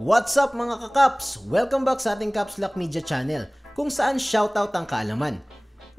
What's up mga kakaps? Welcome back sa ating Caps Lock Media channel kung saan shoutout ang kaalaman.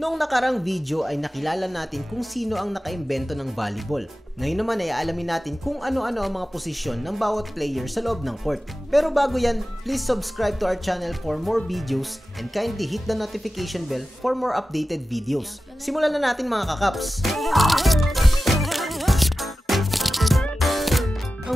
Noong nakarang video ay nakilala natin kung sino ang nakaimbento ng volleyball. Ngayon naman ay aalamin natin kung ano-ano ang mga posisyon ng bawat player sa loob ng court. Pero bago yan, please subscribe to our channel for more videos and kindly hit the notification bell for more updated videos. Simulan na natin mga kakaps! Ang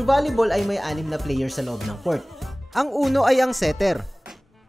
volleyball ay may anim na player sa loob ng court. Ang uno ay ang setter,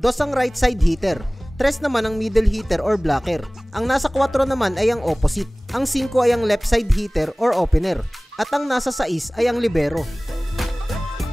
dos ang right side hitter, tres naman ang middle hitter or blocker. Ang nasa 4 naman ay ang opposite. Ang 5 ay ang left side hitter or opener. At ang nasa 6 ay ang libero.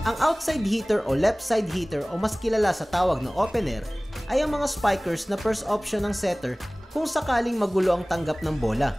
Ang outside hitter o left side hitter o mas kilala sa tawag na opener ay ang mga spikers na first option ng setter kung sakaling magulo ang tanggap ng bola.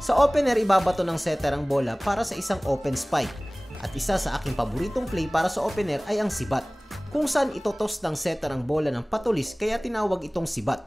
Sa opener, ibabato ng setter ang bola para sa isang open spike. At isa sa aking paboritong play para sa opener ay ang sibat, kung saan itotos ng setter ang bola ng patulis kaya tinawag itong sibat.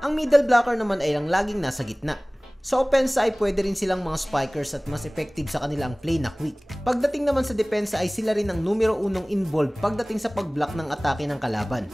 Ang middle blocker naman ay ang laging nasa gitna. Sa opensa ay pwede rin silang mga spikers at mas effective sa kanilang play na quick. Pagdating naman sa depensa ay sila rin ang numero unong involved pagdating sa pag-block ng atake ng kalaban.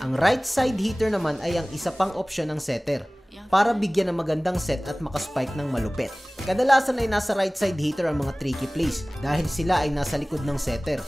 Ang right side hitter naman ay ang isa pang opsyon ng setter para bigyan ng magandang set at makaspike ng malupet. Kadalasan ay nasa right side hitter ang mga tricky plays dahil sila ay nasa likod ng setter.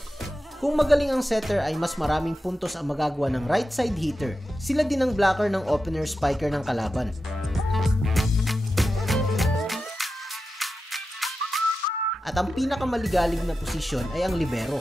Kung magaling ang setter ay mas maraming puntos ang magagawa ng right side hitter. Sila din ang blocker ng opener spiker ng kalaban. At ang pinakamaligalig na posisyon ay ang libero.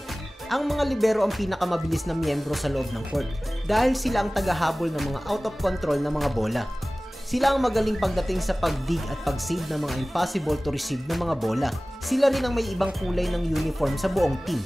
Ang mga libero ang pinakamabilis na miyembro sa loob ng court dahil sila ang tagahabol ng mga out of control na mga bola. Sila ang magaling pagdating sa pagdig at pag-save ng mga impossible to receive na mga bola. Sila rin ang may ibang kulay ng uniform sa buong team.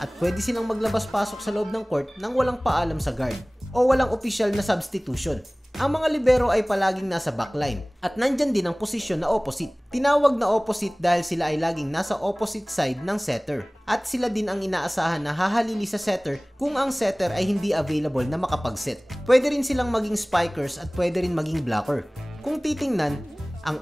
At pwede silang maglabas-pasok sa loob ng court nang walang paalam sa guard o walang opisyal na substitution. Ang mga libero ay palaging nasa backline at nandyan din ang posisyon na opposite. Tinawag na opposite dahil sila ay laging nasa opposite side ng setter at sila din ang inaasahan na hahalili sa setter kung ang setter ay hindi available na makapag-set. Pwede rin silang maging spikers at pwede rin maging blocker. Kung titingnan, ang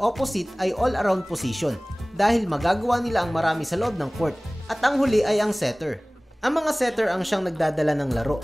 opposite ay all-around position dahil magagawa nila ang marami sa loob ng court at ang huli ay ang setter. Ang mga setter ang siyang nagdadala ng laro.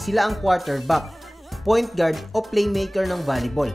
Sila ang quarterback point guard o playmaker ng volleyball.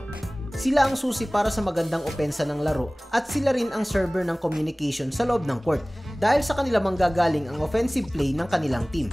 Sila ang susi para sa magandang opensa ng laro at sila rin ang server ng communication sa loob ng court dahil sa kanila manggagaling ang offensive play ng kanilang team.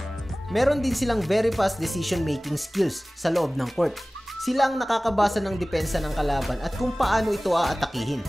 Meron din silang very fast decision making skills sa loob ng court. Sila ang nakakabasa ng depensa ng kalaban at kung paano ito aatakihin.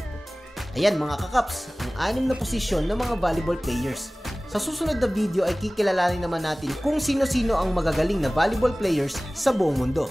Ayan mga kakaps, ang anim na posisyon ng mga volleyball players. Sa susunod na video ay kikilalanin naman natin kung sino-sino ang magagaling na volleyball players sa buong mundo.